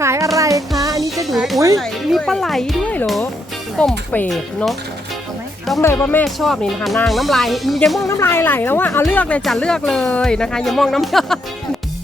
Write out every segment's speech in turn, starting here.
ขายอะไรคะ อันนี้จะดู ขายอุ้ยปลาไหลด้วย มีปลาไหลด้วยเหรอ ต้มเป็ดเนาะเอาไหมต้องเลยว่าแม่ชอบนี่นะคะนางน้ำลายอย่ามองน้ำลายไหลแล้วว่าเอาเลือกเลยจ้ะเลือกเลยนะคะอย่ามองน้ำลาย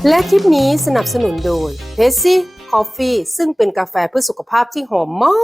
และคลิปนี้สนับสนุนโดยเพ s ซี่คอฟฟี่ซึ่งเป็นกาแฟเพื่อสุขภาพที่หอมมา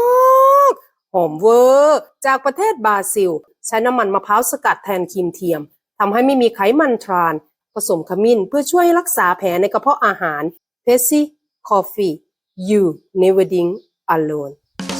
ก หอมเวอร์ จากประเทศบราซิล ใช้น้ำมันมะพร้าวสกัดแทนครีมเทียมทำให้ไม่มีไขมันทราน ผสมขมิ้นเพื่อช่วยรักษาแผลในกระเพาะอาหารเพ s ซี่คอฟฟี่ you never drink alone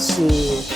cheers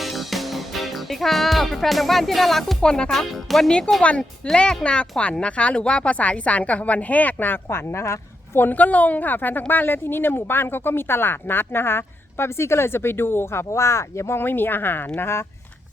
สวัสดีค่ะแฟนๆทางบ้านที่น่ารักทุกคนนะคะ วันนี้ก็วันแรกนาขวัญนะคะ หรือว่าภาษาอีสานก็วันแหกนาขวัญนะคะ ฝนก็ลงค่ะแฟนทางบ้านแล้วที่นี่ในหมู่บ้านเขาก็มีตลาดนัดนะคะป้าพิซี่ก็เลยจะไปดูค่ะ เพราะว่าอย่ามองไม่มีอาหารนะคะ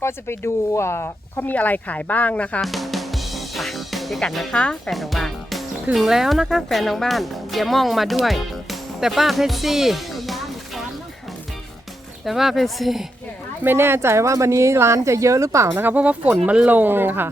ก็จะไปดูเอ่อเขามีอะไรขายบ้างนะคะไปด้วยกันนะคะ แฟนทางบ้านถึงแล้วนะคะ แฟนทางบ้านอย่ามองมาด้วย แต่ป้าเพชรซี่ แต่ว่าเพชรซี่ไม่แน่ใจว่าวันนี้ร้านจะเยอะหรือเปล่านะคะ เพราะว่าฝนมันลงค่ะ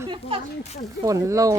ฝนลง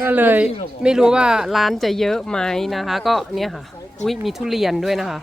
ก็เลยไม่รู้ว่าร้านจะเยอะไหมนะคะ ก็เนี่ยค่ะอุ้ยมีทุเรียนด้วยนะคะ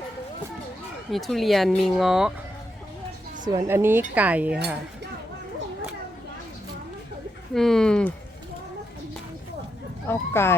มีทุเรียนมีเงาะ ส่วนอันนี้ไก่ค่ะ อืมเอาไก่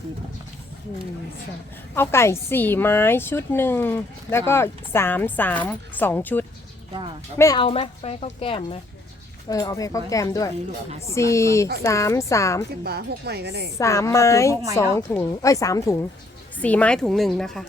สี่สาม เอาไก่สี่ไม้ชุดหนึ่งแล้วก็สามสามสองชุด จ้าแม่เอาไหมไปให้ข้าวแกมไหมเออเอาไปให้ข้าวแกมด้วยสี่สามสามสิบบาทหกใหม่ก็ได้สามไม้สองถุงเอ้ยสามถุงสี่ไม้ถุงหนึ่งนะคะ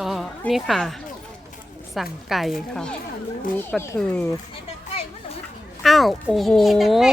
ก็นี่ค่ะ สั่งไก่ค่ะ มีปลาทู อ้าวโอ้โหเอ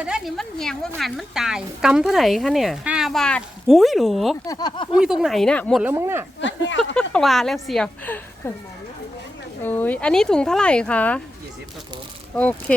อได้นี่มันแหงว่าหันมันตายกำเท่าไหร่คะเนี่ยห้าบาทอุ้ยเหรออุ้ยตรงไหนเนี่ยหมดแล้วมั้งน่ะวาแล้วเสียวเอ้ยอันนี้ถุงเท่าไหร่คะโอเค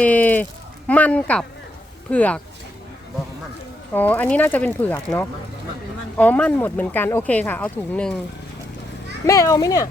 มันกับเผือกอ๋ออันนี้น่าจะเป็นเผือกเนาะอ๋อมันหมดเหมือนกันโอเคค่ะ เอาถุงหนึ่งแม่เอาไหมเนี่ย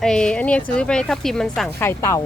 ไออันเนี้ยซื้อไปทับทิมมันสั่งไข่เต่า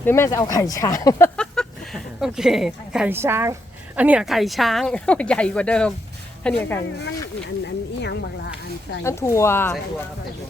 หรือแม่จะเอาไข่ช้าง โอเค ไข่ช้าง อันเนี้ยไข่ช้าง ใหญ่กว่าเดิม อันเนี้ยไข่ มันอันอันอีหยังบักละอันใส่อันถั่ว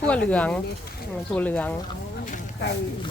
ถั่วเหลืองอืมถั่วเหลืองไก่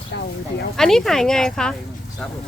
เต่าเดียวอันนี้ขายไงคะสามลู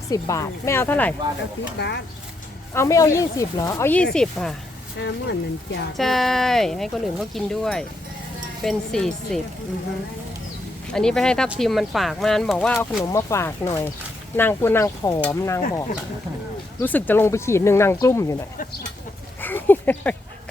กสิบบาท ไม่เอาเท่าไหร่ กระสิบบาทเอาไม่เอายี่สิบเหรอ เอายี่สิบค่ะ ห้าหมื่นนั่นจ้าใช่ ให้คนอื่นเขากินด้วย เป็นสี่สิบอันนี้ไปให้ทับทิมมันฝากมันบอกว่าเอาขนมมาฝากหน่อย นางกลัวนางผอมนางบอกอะรู้สึกจะลงไปขีดหนึ่งนางกลุ้มอยู่หน่อย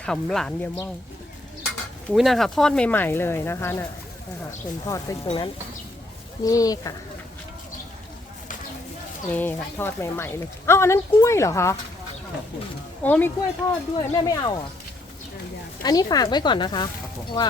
ขำหลานเดียวมองอุ้ยนะคะทอดใหม่ ๆ เลยนะคะน่ะนะคะเป็นทอดตรงนั้น นี่ค่ะนี่ค่ะทอดใหม่ๆเลยเอ้าอันนั้นกล้วยเหรอคะอ๋อมีกล้วยทอดด้วยแม่ไม่เอาอะอันนี้ฝากไว้ก่อนนะคะ ว่า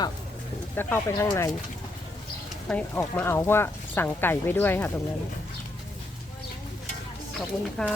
จะเข้าไปข้างในไปออกมาเอาเพราะสั่งไก่ไปด้วยค่ะตรงนั้น ขอบคุณค่ะ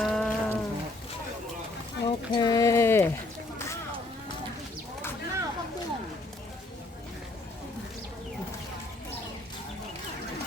โอเค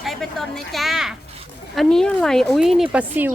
ใช้ไปต้มนะจ้าอันนี้อะไร อุ้ยนี่ปลาซิว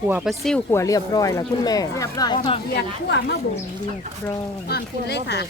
หัวปลาซิว หัวเรียบร้อยแล้วคุณแม่ เรียบร้อยเรียกขั้วมาบุงเรียบร้อยความกินเลยค่ะ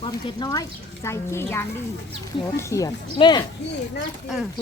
ความเผ็ดน้อยใส่ที่อย่างดีหัวเขียดแม่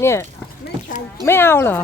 เนี่ยไม่เอาเหรอ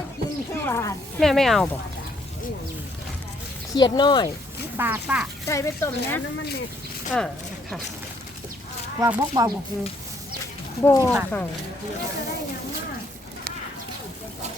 แม่ไม่เอาบอกเขียดน้อยบาทป่ะใส่ไปต้มเนี้ยอ่าค่ะว่าบกว่าบกโบค่ะ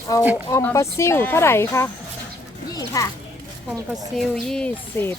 เอาออมปลาซิวเท่าไหร่คะยี่ค่ะออมปลาซิวยี่สิบ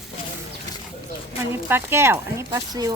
อันนี้ปลาแก้ว อันนี้ปลาซิว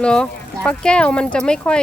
เหรอปลาแก้วมันจะไม่ค่อย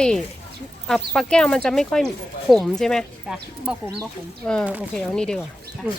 อะปลาแก้วมันจะไม่ค่อยขมใช่ไหมจ้ะบ่ขมบ่ขม เออโอเคเอานี่ดีกว่าอืม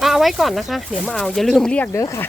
เอาเอาไว้ก่อนนะคะ เดี๋ยวมาเอาอย่าลืมเรียกเด้อค่ะ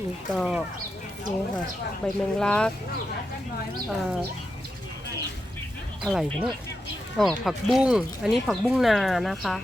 นี่ก็นี่ค่ะใบแมงลักเอ่ออะไรวะเนี่ย อ๋อผักบุ้ง อันนี้ผักบุ้งนานะคะ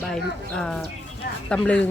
ใบเอ่อตำลึง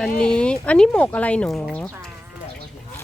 อันนี้ อันนี้หมกอะไรหนอปลา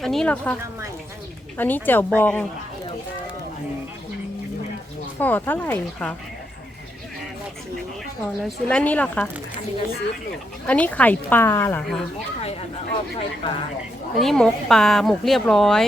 อันนี้เหรอคะ อันนี้แจ่วบองห่อเท่าไหร่คะ อ๋อแล้วสิแล้วอันนี้เหรอคะอันนี้ไข่ปลาเหรอคะไข่อันออกไข่ปลาอันนี้หมกปลาหมกเรียบร้อย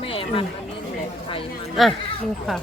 แม่มันอันนี้แหละไข่มันอะนี่ค่ะ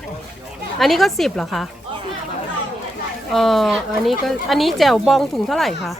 อันนี้ก็สิบเหรอคะ เอ่อ อันนี้ก็ อันนี้แจ่วบองถุงเท่าไหร่คะ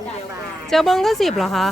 แจ่วบองก็สิบเหรอคะ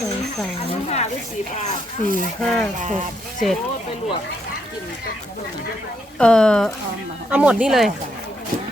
สองสามห้าหรือสี่บาทสี่ห้าหกเจ็ดโอ้ไปลวกกินกับต้นเอ่อ เอาหมดนี่เลย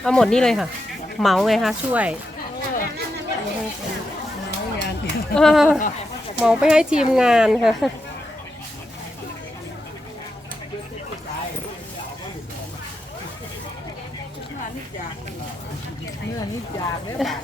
เอาหมดนี่เลยค่ะ เหมาไงคะช่วยเออเหมาไปให้ทีมงานค่ะ เนื้อนี่จางแล้วบาท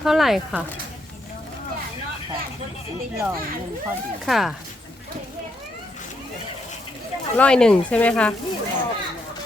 เท่าไหร่ค่ะสิบหล่อเงินพอดี ค่ะ ร้อยหนึ่งใช่ไหมคะ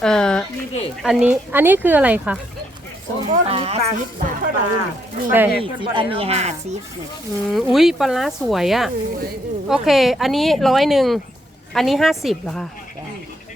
เอ่อนี่ดิอันนี้ อันนี้คืออะไรคะ ส้มปลาสิบบาทปลานี่ได้ ยี่สิบอันนี้ห้าสิบนี่อืมอุ้ยปลาร้าสวยอะ่ะ โอเค อันนี้ร้อยหนึ่ง อันนี้ห้าสิบเหรอคะ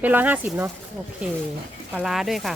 เป็นร้อยห้าสิบเนาะ โอเค ปลาร้าด้วยค่ะ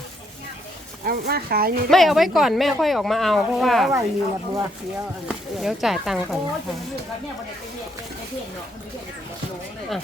เอามาขายนี่ไม่เอาไว้ก่อนแม่ค่อยออกมาเอาเพราะว่า เอาไว้นี่ละบัวเขียวอันเดี๋ยวจ่ายตังค์ก่อนนะคะ อะ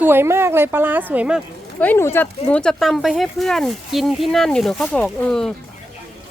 สวยมากเลยปลาร้าสวยมาก เฮ้ยหนูจะหนูจะตำไปให้เพื่อนกินที่นั่นอยู่หนูเขาบอกเออ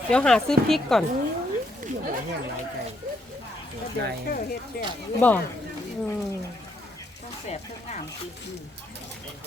เดี๋ยวหาซื้อพริกก่อนบอก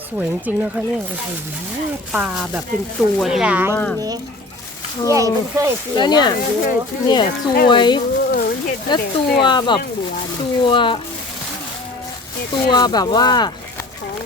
สวยจริงๆนะคะเนี่ยโอ้โหปลาแบบเป็นตัวดีมาก ใหญ่อมันเคยซื้อแล้วเนี่ย เนี่ยสวยเออเฮ็ดแล้วตัวแบบ ตัว ตัวแบบว่า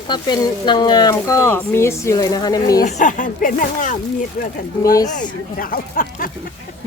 ถ้าเป็นนางงามก็มิสอยู่เลยนะคะเนี่ยมิสเป็นนางงามมีดว่าท่านมิสดาว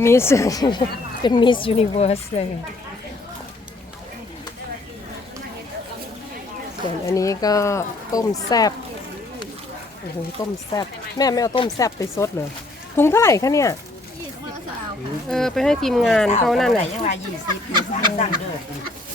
มิสเป็นมิสยูนิเวอร์สเลยส่วนอันนี้ก็ต้มแซบโอ้โหต้มแซบแม่ไม่เอาต้มแซบไปซดเลย ถุงเท่าไหร่คะเนี่ยเออ ไปให้ทีมงานเขานั่นแหละยังไงยี่สิบนี่สั่งเด้อ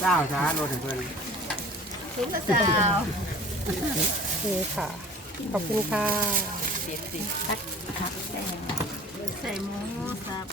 เจ้าช้าโลถึงเพิ่นถึงกระสาวโอเคค่ะ ขอบคุณค่ะสิบสิบทักทักใส่หมูสับ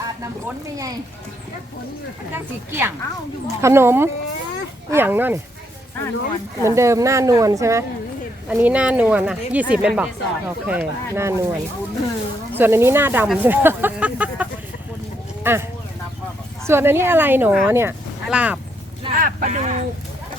อาบน้ำฝนไม่ไงจังสีเกี่ยงขนมอหย่างเนั่นนี่หน้านวล เหมือนเดิมหน้านวลใช่ไหมอันนี้หน้านวลอะยี่สิบเป็นบอกโอเค หน้านวลส่วนอันนี้หน้าดำใช่ไหมอะส่วนอันนี้อะไรหนอเนี่ยลาบลาบปลาดู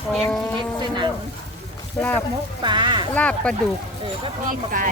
อ๋อเล็กเป็นหนังลาบมุกปลาลาบปลาดุกมีไก่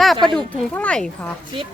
ลาบปลาดุกถุงเท่าไหร่คะซิป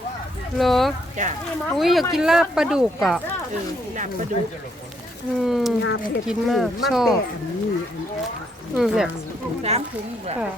เหรอจ้ะอุ้ยอยากกินลาบปลาดุกอะเออลาบปลาดู อืมอยากกินมากมาชอแต่บอันนี้อืมเนี่ยสามถุงแบบค่ะ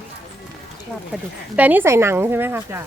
ลาบปลาดุกแต่อันนี่ใส่หนังใช่ไหมคะจ้ะ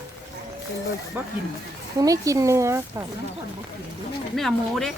เป็นบ่กินคือไม่กินเนื้อค่ะ เนื้อหมูเด้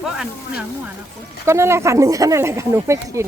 เพราะอันเนื้อหัวนะก็นั่นแหละค่ะเนื้อนั่นแหละค่ะหนูไม่กิน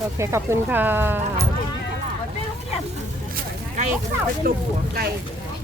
โอเค ขอบคุณค่ะไก่ไปตุ่มหัวไก่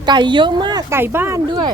ไก่เยอะมากไก่บ้านด้วย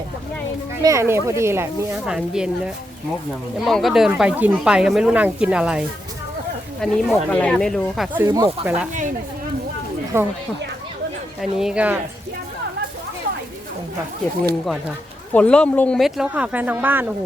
แม่เนี่ยพอดีแหละ มีอาหารเย็นด้วยมกยังยายมองก็เดินไปกินไปก็ไม่รู้นางกินอะไร อันนี้หมกอะไรไม่รู้ค่ะ ซื้อหมกไปละ อันนี้ก็เอาค่ะเก็บเงินก่อนค่ะฝนเริ่มลงเม็ดแล้วค่ะแฟนทางบ้านโอ้โห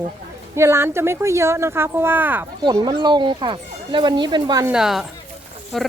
เนี่ยร้านจะไม่ค่อยเยอะนะคะ เพราะว่าฝนมันลงค่ะ และวันนี้เป็นวันเอ่อ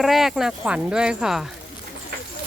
แรกนะขวัญด้วยค่ะ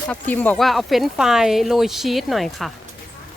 ทับทีมบอกว่าเอาเฟรนฟรายโรยชีสหน่อยค่ะ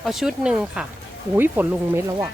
เอาชุดหนึ่งค่ะอุ้ยฝนลงเม็ดแล้วอะ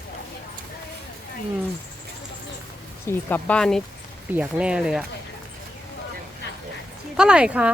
ขี่กลับบ้านนี่เปียกแน่เลยอะเท่าไหร่คะ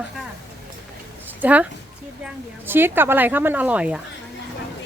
ฮะชีสกับอะไรคะมันอร่อยอะ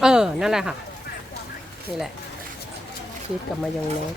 เออ นั่นแหละค่ะ นี่แหละ ชีสกับมายองเนส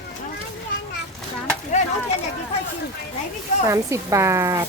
สามสิบบาท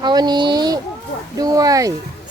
เอาอันนี้ด้วย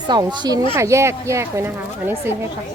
สองชิ้นค่ะแยกแยกไว้นะคะ อันนี้ซื้อให้ค่ะ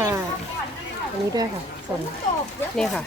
ค่ะอันนี้ด้วยค่ะสมนี่ค่ะ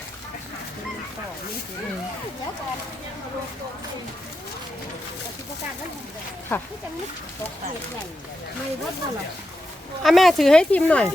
ค่ะ อะแม่ถือให้ทีมหน่อย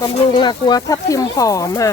บำรุงอะกลัวทับทิมผอมค่ะ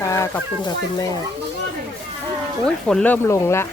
ค่ะขอบคุณค่ะคุณแม่อุ้ยฝนเริ่มลงละ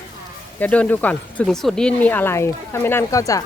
เดี๋ยวเดินดูก่อนถึงสุดดินมีอะไร ถ้าไม่นั่นก็จะ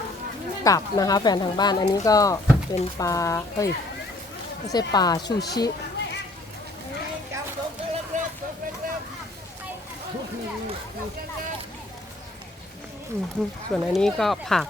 กลับนะคะ แฟนทางบ้านอันนี้ก็เป็นปลาเฮ้ยไม่ใช่ปลาชูชิ อือฮึ ส่วนอันนี้ก็ผัก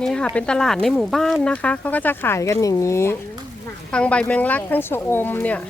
นี่ค่ะเป็นตลาดในหมู่บ้านนะคะ เขาก็จะขายกันอย่างนี้ ทั้งใบแมงลักทั้งชะอมเนี่ย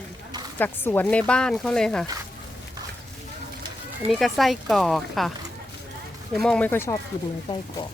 จากสวนในบ้านเขาเลยค่ะ อันนี้ก็ไส้กรอกค่ะเยมองไม่ค่อยชอบกินเลยไส้กรอก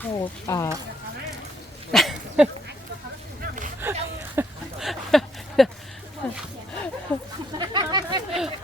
โอ้อ่า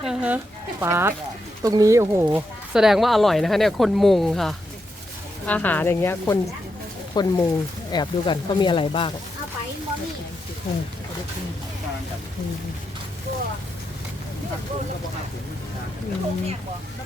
อ่าฮะปาร์ตรงนี้โอ้โห แสดงว่าอร่อยนะคะเนี่ยคนมุงค่ะ อาหารอย่างเงี้ยคนคนมุงแอบดูกันเขามีอะไรบ้างเอาไปบอนี่อืม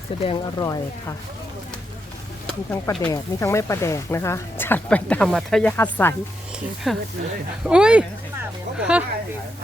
แสดงอร่อยค่ะ มีทั้งประแดกมีทั้งไม่ประแดกนะคะ จัดไปตามมัธยาศัย อุ้ย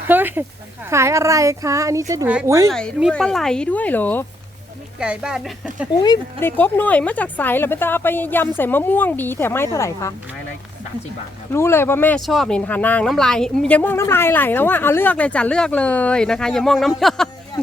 เฮ้ยขายอะไรคะ อันนี้จะดูอุ้ยมีปลาไหลด้วยเหรอ มีไก่บ้านอุ้ยเด็กกบหน่อยมาจากสายเราไปตาเอาไปยำใส่มะม่วงดีแถมไม้เท่าไหร่คะ ไม้ละสามสิบบาทครับ รู้เลยว่าแม่ชอบนี่ค่ะนางน้ำลายอย่ามองน้ำลายไหลแล้วว่าเอาเลือกเลยจ้ะเลือกเลยนะคะอย่ามองน้ำ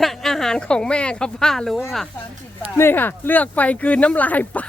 น่ะอาหารของแม่ครับป้ารู้ค่ะนี่ค่ะ เลือกไปคืนน้ำลายไป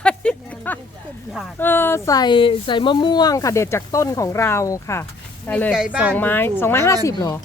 เออใส่ใส่มะม่วงค่ะเด็ดจากต้นของเราค่ะได้เลยมีไก่บ้านสองไม้ถูกๆสองไม้นะห้าสิบเหรอ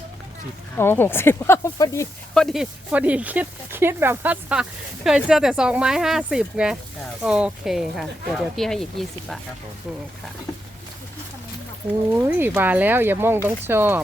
อ๋อหกสิบพอดีพอดีพอดีคิดคิดแบบภาษาเคยเจอแต่สองไม้ห้าสิบไงโอเคค่ะ เดี๋ยวเดี๋ยวพี่ให้อีกยี่สิบบาท ครับผม อืมค่ะ อุ้ยมาแล้วอย่ามองต้องชอบ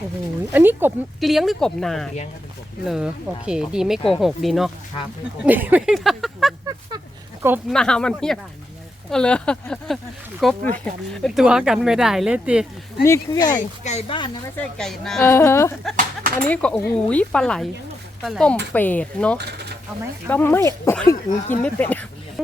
โอ้โหอันนี้กบเลี้ยงหรือกบนาเลี้ยงครับเป็นกบเหรอโอเค ดีไม่โกหกดีเนาะครับเป็นกบดีไหมคะกบนามันเนี่ยเอาเหรอกบตัวกันไม่ได้เลยตินี่คือไงไก่ไก่บ้านนะไม่ใช่ไก่นาเออ อันนี้ก็โอ้โหปลาไหลปลาไหลต้มเป็ดเนาะเอาไหมก็ไม่กินไม่เป็น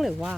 หรือว่า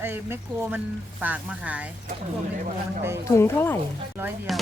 ไอ้แมคโครมันฝากมาขายพวกแมคโครมันไปถุงเท่าไหร่ร้อยเดียว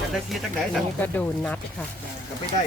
จะได้ที่จังไหนอันสั่งนี้ก็โดนัทค่ะก็ไม่ได้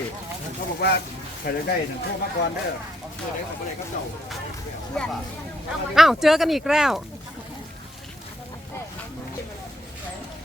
เขาบอกว่าใครจะได้หนึ่งโทรมาก่อนเด้อเมื่อไร่ก็เมื่อไรก็เจ้าอ้าวเจอกันอีกแล้ว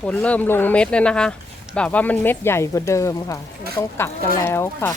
ฝนเริ่มลงเม็ดเลยนะคะ แบบว่ามันเม็ดใหญ่กว่าเดิมค่ะต้องกลับกันแล้วค่ะ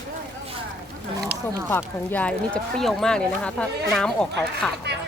ส้มผักของยายอันนี้จะเปรี้ยวมากเลยนะคะ ถ้าน้ำออกขาวๆนะ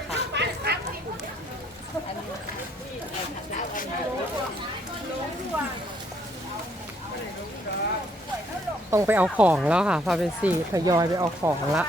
ต้องไปเอาของแล้วค่ะพาไปสี่ทยอยไปเอาของละ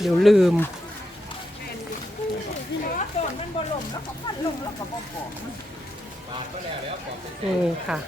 เดี๋ยวลืมนี่ค่ะ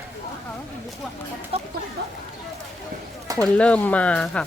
คนเริ่มมาค่ะ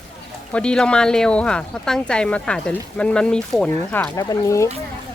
พอดีเรามาเร็วค่ะเพราะตั้งใจมาถ่ายแต่มันมันมีฝนค่ะ แล้ววันนี้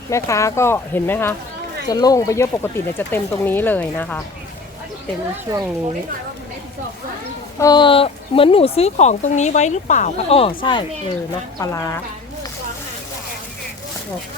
แม่ค้าก็เห็นไหมคะ จะโล่งไปเยอะปกติเนี่ยจะเต็มตรงนี้เลยนะคะ เต็มช่วงนี้ เออเหมือนหนูซื้อของตรงนี้ไว้หรือเปล่าคะอ๋อใช่เออเนาะปลาร้าโอเค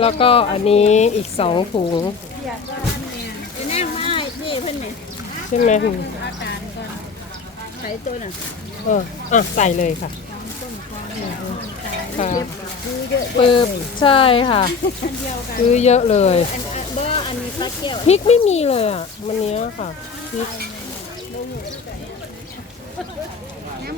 แล้วก็อันนี้อีกสองถุงแน่มากนี่เพื่อนไหมใช่ไหมอาจารย์ก่อนใส่ตัวน่ะเอออะใส่เลยค่ะค่ะ คือเยอะปึ๊บใช่ค่ะซื้อเยอะเลย อันอันบ่อันนี้ปลาเกี๊ยวพริกไม่มีเลยอะ วันนี้ค่ะพริก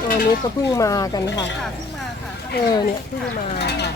เออนี้ก็เพิ่งมากันค่ะเออเนี่ยเพิ่งมาค่ะ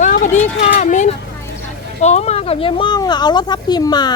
ว้าวสวัสดีค่ะมินโอ้มากับยายม่องอะเอารถทับทิมมา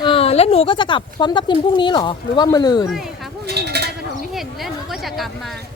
เออแล้วหนูก็จะกลับพร้อมทับทิมพรุ่งนี้เหรอ หรือว่ามือลืน ใช่ค่ะพรุ่งนี้หนูไปปฐมนิเทศแล้วหนูก็จะกลับมาถึงจะ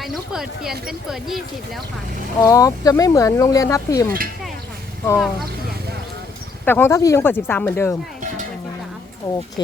ไปหนูเปิดเปลี่ยนเป็นเปิด 20 แล้วค่ะ อ๋อ จะไม่เหมือนโรงเรียนทับทิม ใช่ค่ะอ๋อเขาเปลี่ยนแล้วแต่ของทับทิมยังเปิด 13 เหมือนเดิม ใช่ค่ะเปิด13โอเค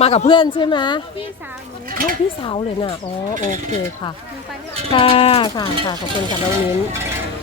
มากับเพื่อนใช่ไหมพี่สาวหนูลูกพี่สาวเลยน่ะ อ๋อ โอเคค่ะ หนูไปด้วยค่ะค่ะค่ะขอบคุณค่ะน้องมิ้น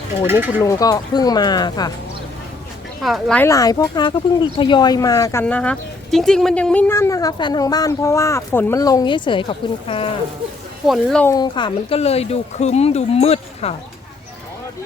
โอ้โหนี่คุณลุงก็เพิ่งมาค่ะค่ะหลายๆพ่อค้าก็เพิ่งทยอยมากันนะคะ จริง ๆ มันยังไม่นั่นนะคะ แฟนทางบ้านเพราะว่าฝนมันลงเฉยๆขอบคุณค่ะ ฝนลงค่ะ มันก็เลยดูครึ้มดูมืดค่ะ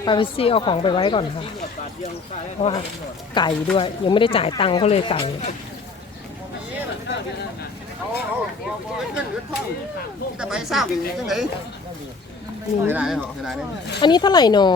ไปไปซี่เอาของไปไว้ก่อนค่ะเพราะว่าไก่ด้วย ยังไม่ได้จ่ายตังค์เขาเลยไก่จะไปสร้างจังไหนให้ได้เหรอให้ได้เนี่ยอันนี้เท่าไหร่หนอ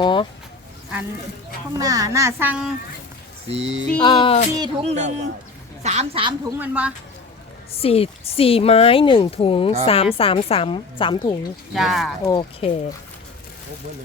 อันข้างหน้าหน้าสั่งสี่สี่เอ่อสี่ถุงหนึ่งสามสามถุงแมันบ่ สี่สี่ไม้หนึ่งถุงสามสามสามสามถุง จ้าโอเค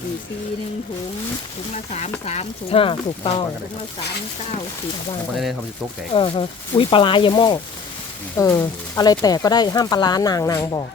สี่สี่หนึ่งถุงถุงละสามสามถุงค่ะถูกต้องถุงละสามเก้าสิบว่างคนได้ทำสิตกแตกเออฮะอุ้ยปลาร้าเยอะม่องเออ อะไรแตกก็ได้ห้ามปลาร้านางนางบอก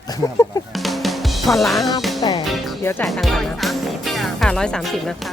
ปลาร้าห้ามแตกเดี๋ยวจ่ายตังค์ก่อนนะ สามสิบจ้าค่ะร้อยสามสิบนะคะ